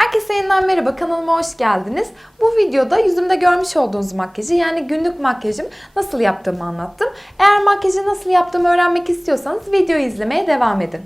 Herkese yeniden merhaba kanalıma hoş geldiniz. Bu videoda yüzümde görmüş olduğunuz makyajı yani günlük makyajım nasıl yaptığımı anlattım. Eğer makyajı nasıl yaptığımı öğrenmek istiyorsanız videoyu izlemeye devam edin.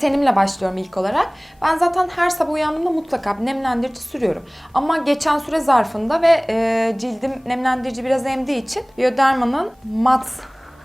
Tenimle başlıyorum ilk olarak. Ben zaten her sabah uyandığımda mutlaka nemlendirici sürüyorum. Ama geçen süre zarfında ve e, cildim nemlendirici biraz emdiği için Bioderma'nın mat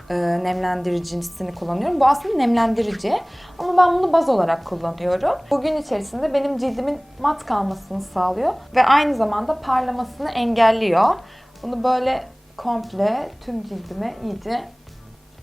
e, nemlendiricisini kullanıyorum. Bu aslında nemlendirici ama ben bunu baz olarak kullanıyorum. Bugün içerisinde benim cildimin mat kalmasını sağlıyor ve aynı zamanda parlamasını engelliyor. Bunu böyle komple tüm cildime iyice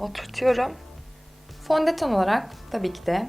oturtuyorum. Fondöten olarak tabii ki de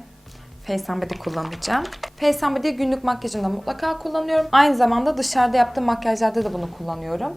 Face kullanacağım. Face günlük makyajımda mutlaka kullanıyorum. Aynı zamanda dışarıda yaptığım makyajlarda da bunu kullanıyorum.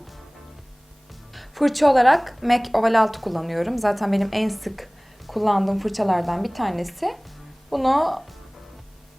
Fırça olarak MAC Oval 6 kullanıyorum. Zaten benim en sık kullandığım fırçalardan bir tanesi. Bunu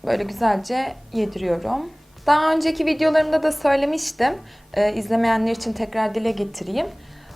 böyle güzelce yediriyorum. Daha önceki videolarımda da söylemiştim. Ee, izlemeyenler için tekrar dile getireyim.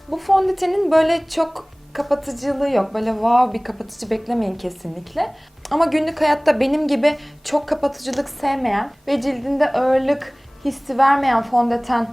Bu fondötenin böyle çok kapatıcılığı yok. Böyle wow bir kapatıcı beklemeyin kesinlikle. Ama günlük hayatta benim gibi çok kapatıcılık sevmeyen ve cildinde ağırlık hissi vermeyen fondöten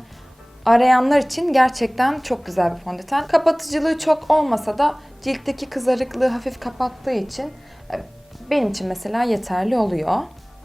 arayanlar için gerçekten çok güzel bir fondöten. Kapatıcılığı çok olmasa da ciltteki kızarıklığı hafif kapattığı için e, benim için mesela yeterli oluyor.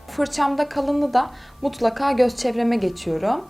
Fırçamda kalını da mutlaka göz çevreme geçiyorum.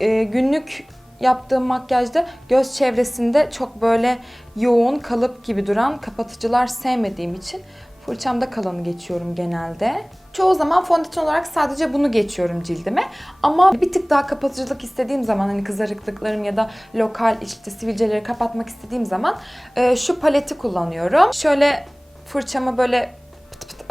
Ee, günlük yaptığım makyajda göz çevresinde çok böyle yoğun kalıp gibi duran kapatıcılar sevmediğim için fırçamda kalanı geçiyorum genelde. Çoğu zaman fondöten olarak sadece bunu geçiyorum cildime. Ama bir tık daha kapatıcılık istediğim zaman hani kızarıklıklarım ya da lokal işte sivilceleri kapatmak istediğim zaman e, şu paleti kullanıyorum. Şöyle fırçamı böyle pıt pıt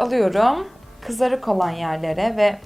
alıyorum. Kızarık olan yerlere ve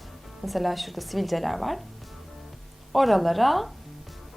mesela şurada sivilceler var. Oralara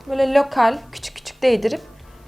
böyle lokal küçük küçük değdirip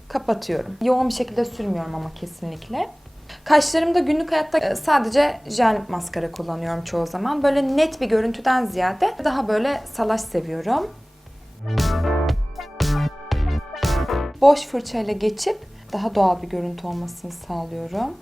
kapatıyorum. Yoğun bir şekilde sürmüyorum ama kesinlikle. Kaşlarımda günlük hayatta e, sadece jel maskara kullanıyorum çoğu zaman. Böyle net bir görüntüden ziyade daha böyle salaş seviyorum. Boş fırçayla geçip daha doğal bir görüntü olmasını sağlıyorum.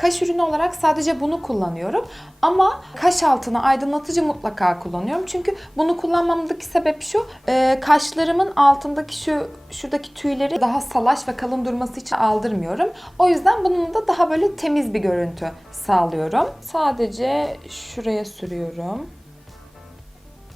Kaş ürünü olarak sadece bunu kullanıyorum. Ama kaş altına aydınlatıcı mutlaka kullanıyorum. Çünkü bunu kullanmamdaki sebep şu. e, kaşlarımın altındaki şu şuradaki tüyleri daha salaş ve kalın durması için aldırmıyorum. O yüzden bunun da daha böyle temiz bir görüntü sağlıyorum. Sadece şuraya sürüyorum.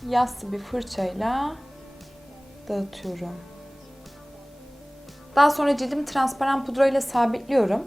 Yassı bir fırçayla dağıtıyorum. Daha sonra cildimi transparan pudra ile sabitliyorum.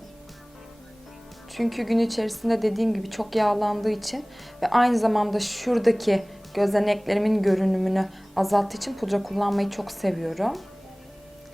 Çünkü gün içerisinde dediğim gibi çok yağlandığı için ve aynı zamanda şuradaki gözeneklerimin görünümünü azalttığı için pudra kullanmayı çok seviyorum.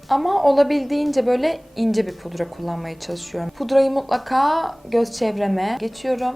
Ama olabildiğince böyle ince bir pudra kullanmaya çalışıyorum. Pudrayı mutlaka göz çevreme geçiyorum.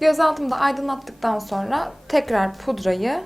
Gözaltımı da aydınlattıktan sonra tekrar pudrayı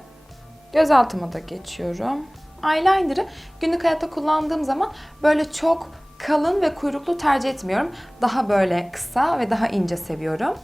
gözaltıma da geçiyorum. Eyeliner'ı günlük hayatta kullandığım zaman böyle çok kalın ve kuyruklu tercih etmiyorum. Daha böyle kısa ve daha ince seviyorum.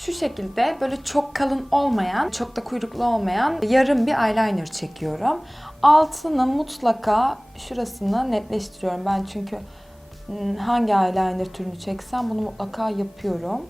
Şu şekilde böyle çok kalın olmayan, çok da kuyruklu olmayan yarım bir eyeliner çekiyorum. Altını mutlaka şurasını netleştiriyorum ben çünkü hangi eyeliner türünü çeksem bunu mutlaka yapıyorum.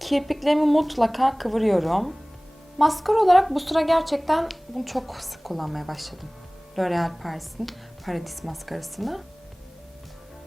Kirpiklerimi mutlaka kıvırıyorum. Maskara olarak bu sıra gerçekten bunu çok sık kullanmaya başladım. L'Oreal Paris'in Paradis maskarasını.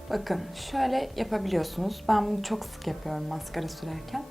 Bakın şöyle yapabiliyorsunuz. Ben bunu çok sık yapıyorum maskara sürerken.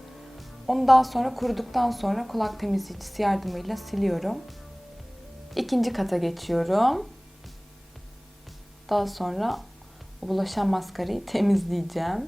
Ondan sonra kuruduktan sonra kulak temizleyicisi yardımıyla siliyorum. İkinci kata geçiyorum. Daha sonra bulaşan maskarayı temizleyeceğim.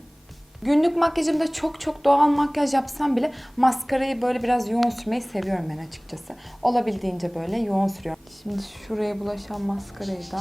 Günlük makyajımda çok çok doğal makyaj yapsam bile maskarayı böyle biraz yoğun sürmeyi seviyorum ben açıkçası. Olabildiğince böyle yoğun sürüyorum. Şimdi şuraya bulaşan maskarayı da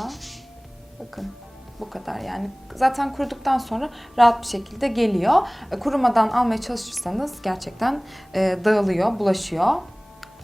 bakın bu kadar yani zaten kuruduktan sonra rahat bir şekilde geliyor. E, Kurumadan almaya çalışırsanız gerçekten e, dağılıyor, bulaşıyor.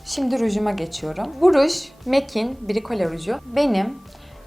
Şimdi rujuma geçiyorum. Bu ruj MAC'in Bricole ruju. Benim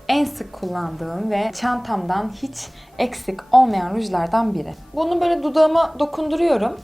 en sık kullandığım ve çantamdan hiç eksik olmayan rujlardan biri. Bunu böyle dudağıma dokunduruyorum.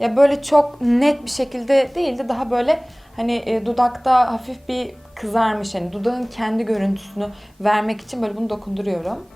Ya böyle çok net bir şekilde değil de daha böyle hani e, dudakta hafif bir kızarmış hani dudağın kendi görüntüsünü vermek için böyle bunu dokunduruyorum.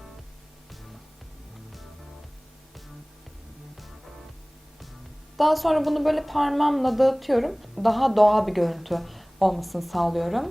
Daha sonra bunu böyle parmağımla dağıtıyorum. Daha doğal bir görüntü olmasını sağlıyorum.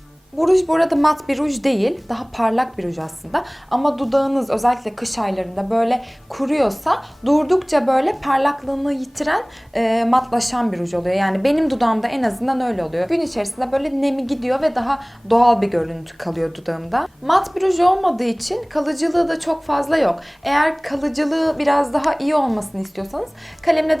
Bu ruj bu arada mat bir ruj değil. Daha parlak bir ruj aslında. Ama dudağınız özellikle kış aylarında böyle kuruyorsa durdukça böyle parlaklığını yitiren e, matlaşan bir ruj oluyor. Yani benim dudağımda en azından öyle oluyor. Gün içerisinde böyle nemi gidiyor ve daha doğal bir görüntü kalıyor dudağımda. Mat bir ruj olmadığı için kalıcılığı da çok fazla yok. Eğer kalıcılığı biraz daha iyi olmasını istiyorsanız kalemle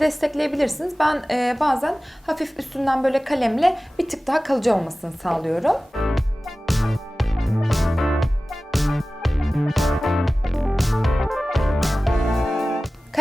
destekleyebilirsiniz. Ben e, bazen hafif üstünden böyle kalemle bir tık daha kalıcı olmasını sağlıyorum.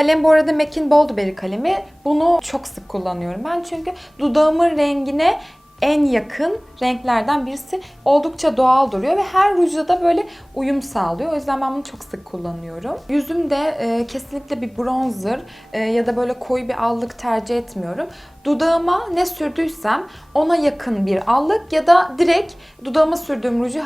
Kalem bu arada MAC'in Boldberry kalemi. Bunu çok sık kullanıyorum ben çünkü dudağımın rengine en yakın renklerden birisi oldukça doğal duruyor ve her rujda da böyle uyum sağlıyor. O yüzden ben bunu çok sık kullanıyorum. Yüzümde e, kesinlikle bir bronzer e, ya da böyle koyu bir allık tercih etmiyorum. Dudağıma ne sürdüysem ona yakın bir allık ya da direkt dudağıma sürdüğüm ruju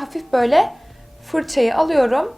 hafif böyle fırçayı alıyorum,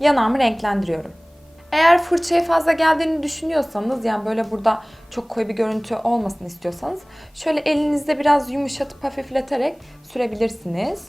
yanağımı renklendiriyorum. Eğer fırçaya fazla geldiğini düşünüyorsanız yani böyle burada çok koyu bir görüntü olmasını istiyorsanız şöyle elinizde biraz yumuşatıp hafifleterek sürebilirsiniz.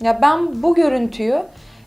Ya ben bu görüntüyü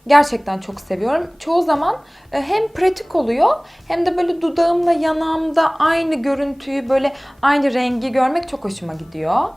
gerçekten çok seviyorum. Çoğu zaman e, hem pratik oluyor hem de böyle dudağımla yanağımda aynı görüntüyü böyle aynı rengi görmek çok hoşuma gidiyor.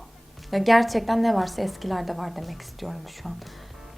Ya gerçekten ne varsa eskilerde var demek istiyorum şu an.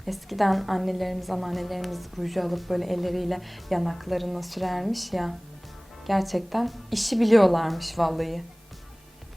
Eskiden annelerimiz, anneannelerimiz ruju alıp böyle elleriyle yanaklarına sürermiş ya. Gerçekten işi biliyorlarmış vallahi.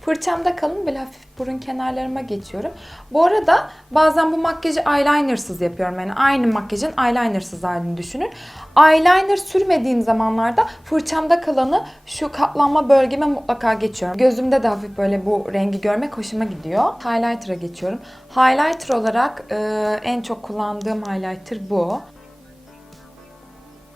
Fırçamda kalın böyle hafif burun kenarlarıma geçiyorum. Bu arada bazen bu makyajı eyelinersız yapıyorum. Yani aynı makyajın eyelinersız halini düşünün. Eyeliner sürmediğim zamanlarda fırçamda kalanı şu katlanma bölgeme mutlaka geçiyorum. Gözümde de hafif böyle bu rengi görmek hoşuma gidiyor. Highlighter'a geçiyorum. Highlighter olarak e, en çok kullandığım highlighter bu.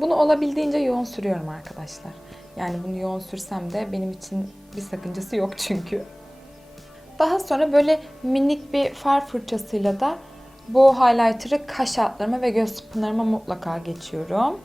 Bunu olabildiğince yoğun sürüyorum arkadaşlar. Yani bunu yoğun sürsem de benim için bir sakıncası yok çünkü. Daha sonra böyle minik bir far fırçasıyla da bu highlighter'ı kaş altlarıma ve göz pınarıma mutlaka geçiyorum.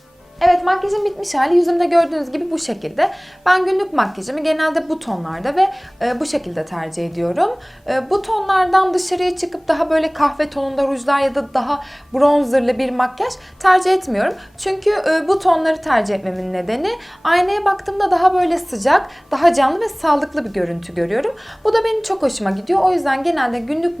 Evet makyajım bitmiş hali yüzümde gördüğünüz gibi bu şekilde. Ben günlük makyajımı genelde bu tonlarda ve e, bu şekilde tercih ediyorum. E, bu tonlardan dışarıya çıkıp daha böyle kahve tonunda rujlar ya da daha bronzerlı bir makyaj tercih etmiyorum. Çünkü e, bu tonları tercih etmemin nedeni aynaya baktığımda daha böyle sıcak, daha canlı ve sağlıklı bir görüntü görüyorum. Bu da benim çok hoşuma gidiyor. O yüzden genelde günlük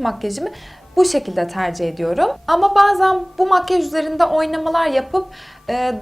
makyajımı bu şekilde tercih ediyorum. Ama bazen bu makyaj üzerinde oynamalar yapıp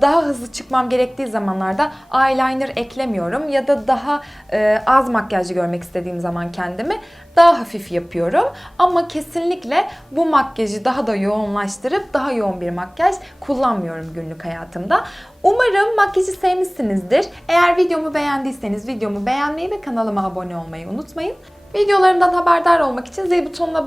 daha hızlı çıkmam gerektiği zamanlarda eyeliner eklemiyorum ya da daha e, az makyajlı görmek istediğim zaman kendimi daha hafif yapıyorum. Ama kesinlikle bu makyajı daha da yoğunlaştırıp daha yoğun bir makyaj kullanmıyorum günlük hayatımda. Umarım makyajı sevmişsinizdir. Eğer videomu beğendiyseniz videomu beğenmeyi ve kanalıma abone olmayı unutmayın. Videolarımdan haberdar olmak için zil butonuna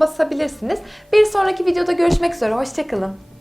basabilirsiniz. Bir sonraki videoda görüşmek üzere. Hoşçakalın.